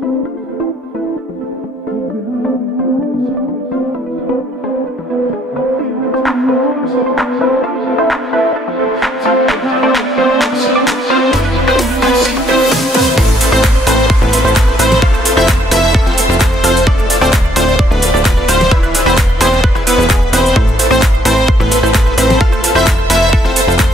те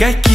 Какие